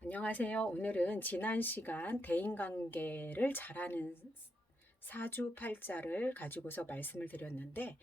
안녕하세요. 오늘은 지난 시간 대인관계를 잘하는 사주팔자를 가지고서 말씀을 드렸는데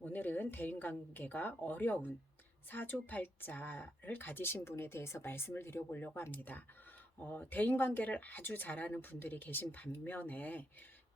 오늘은 대인관계가 어려운 사주팔자를 가지신 분에 대해서 말씀을 드려보려고 합니다. 어, 대인관계를 아주 잘하는 분들이 계신 반면에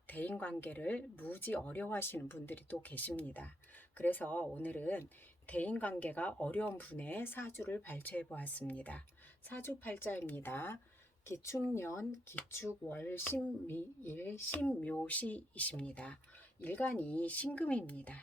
대인관계를 무지 어려워하시는 분들이 또 계십니다. 그래서 오늘은 대인관계가 어려운 분의 사주를 발췌해 보았습니다. 사주팔자입니다. 기축년, 기축월, 신미일, 신묘시이십니다. 일간이 신금입니다.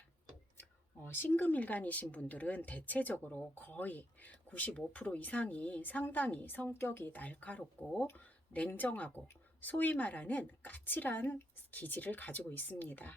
어, 신금일간이신 분들은 대체적으로 거의 95% 이상이 상당히 성격이 날카롭고 냉정하고 소위 말하는 까칠한 기질을 가지고 있습니다.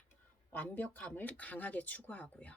완벽함을 강하게 추구하고요.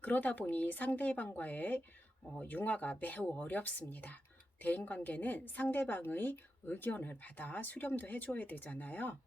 그러다 보니 상대방과의 어, 융화가 매우 어렵습니다. 대인관계는 상대방의 의견을 받아 수렴도 해줘야 되잖아요.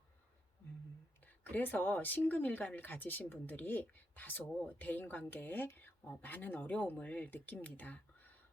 음, 그래서 신금일간을 가지신 분들이 다소 대인관계에 어, 많은 어려움을 느낍니다.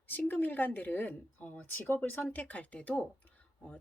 신금일간들은 어, 직업을 선택할 때도 어,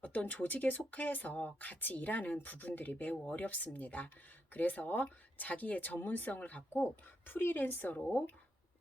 어떤 조직에 속해서 같이 일하는 부분들이 매우 어렵습니다. 그래서 자기의 전문성을 갖고 프리랜서로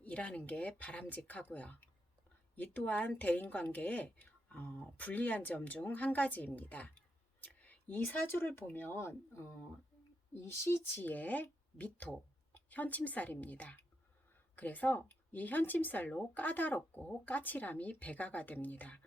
일하는 게 바람직하고요. 이 또한 대인관계에 어, 불리한 점 중 한 가지입니다. 이 사주를 보면 어, 이 시지의 미토 현침살입니다. 그래서 이 현침살로 까다롭고 까칠함이 배가가 됩니다.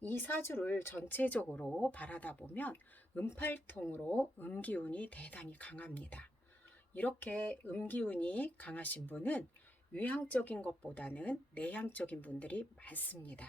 이 사주를 전체적으로 바라다 보면 음팔통으로 음기운이 대단히 강합니다. 이렇게 음기운이 강하신 분은 외향적인 것보다는 내향적인 분들이 많습니다.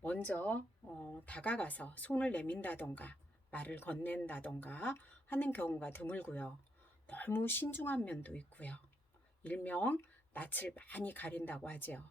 먼저 어, 다가가서 손을 내민다던가 말을 건넨다던가 하는 경우가 드물고요. 너무 신중한 면도 있고요. 일명 낯을 많이 가린다고 하죠.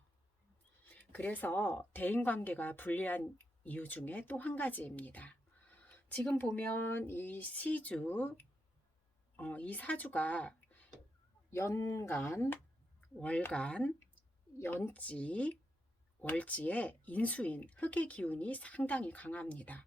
그래서 대인관계가 불리한 이유 중에 또 한 가지입니다. 지금 보면 이 시주, 어, 이 사주가 연간, 월간, 연지, 월지에 인수인 흑의 기운이 상당히 강합니다.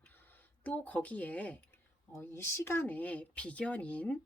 또 거기에 어, 이 시간에 비견인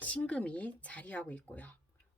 신금이 자리하고 있고요.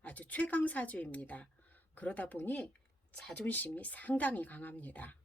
아주 최강사주입니다. 그러다 보니 자존심이 상당히 강합니다.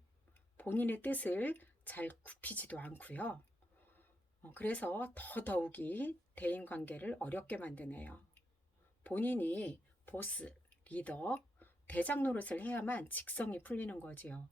본인의 뜻을 잘 굽히지도 않고요. 어, 그래서 더더욱이 대인 관계를 어렵게 만드네요. 본인이 보스, 리더, 대장 노릇을 해야만 직성이 풀리는 거지요.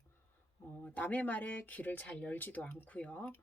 어, 남의 말에 귀를 잘 열지도 않고요.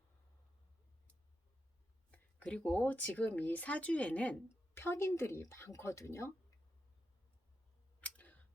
그리고 지금 이 사주에는 편인들이 많거든요.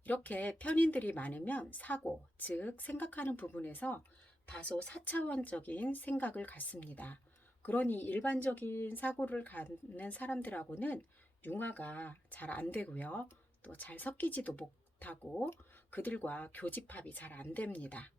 이렇게 편인들이 많으면 사고, 즉 생각하는 부분에서 다소 사차원적인 생각을 갖습니다. 그러니 일반적인 사고를 갖는 사람들하고는 융화가 잘 안 되고요. 또 잘 섞이지도 못하고 그들과 교집합이 잘 안 됩니다.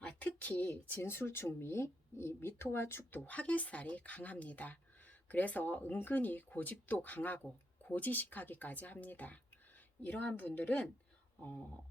아, 특히 진술충미, 이 미토와 축도, 화개살이 강합니다. 그래서 은근히 고집도 강하고 고지식하기까지 합니다. 이러한 분들은 어,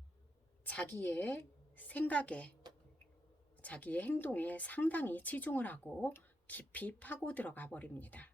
자기의 생각에 자기의 행동에 상당히 치중을 하고 깊이 파고 들어가 버립니다.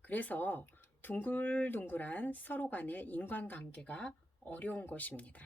그래서 둥글둥글한 서로 간의 인간관계가 어려운 것입니다.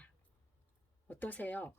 어떠세요?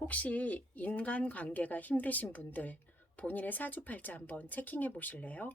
혹시 인간관계가 힘드신 분들 본인의 사주팔자 한번 체킹해 보실래요?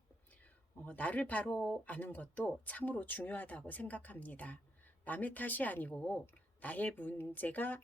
어, 나를 바로 아는 것도 참으로 중요하다고 생각합니다. 남의 탓이 아니고 나의 문제가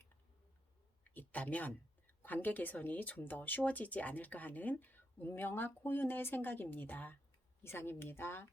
있다면 관계 개선이 좀 더 쉬워지지 않을까 하는 운명학 호윤의 생각입니다. 이상입니다.